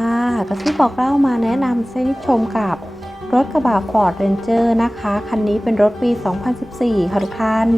ค่ะกระซิบอกเล่ามาแนะนำให้ชมกับรถกระบะ Ford Ranger นะคะ คันนี้เป็นรถปี 2014 ค่ะทุกท่าน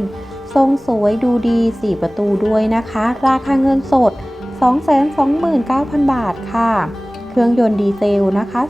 ทรงสวยดูดี 4 ประตูด้วยนะคะ ราคาเงินสด 229,000 บาทค่ะ เครื่องยนต์ดีเซลนะคะ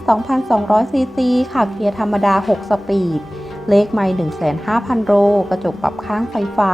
2,200 ซีซีค่ะ เกียร์ธรรมดา 6 สปีด เลขไม่1,500โลกระจกปรับข้างไฟฟ้า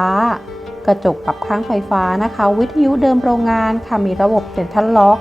กระจกปรับข้างไฟฟ้านะคะ วิทยุเดิมโรงงานค่ะ มีระบบเซ็นทรัลล็อก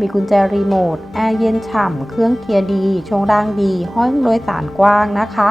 มีกุญแจรีโมท แอร์เย็นฉ่ำ เครื่องเกียร์ดี ช่วงล่างดี ห้องโดยสารกว้างนะคะ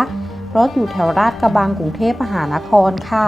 รถอยู่แถวราชกระบังกรุงเทพมหานครค่ะ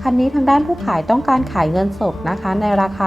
คันนี้ทางด้านผู้ขายต้องการขายเงินสดนะคะ ในราคา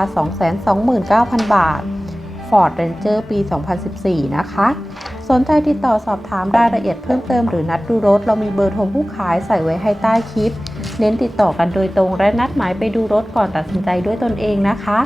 229,000 บาท Ford Ranger ปี 2014 นะคะ สนใจติดต่อสอบถามรายละเอียดเพิ่มเติมหรือนัดดูรถ เรามีเบอร์โทรผู้ขายใส่ไว้ให้ใต้คลิป เน้นติดต่อกันโดยตรงและนัดหมายไปดูรถก่อนตัดสินใจด้วยตนเองนะคะ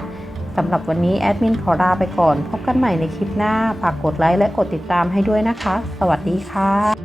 สำหรับวันนี้แอดมินขอลาไปก่อน พบกันใหม่ในคลิปหน้า ฝากกดไลค์และกดติดตามให้ด้วยนะคะ สวัสดีค่ะ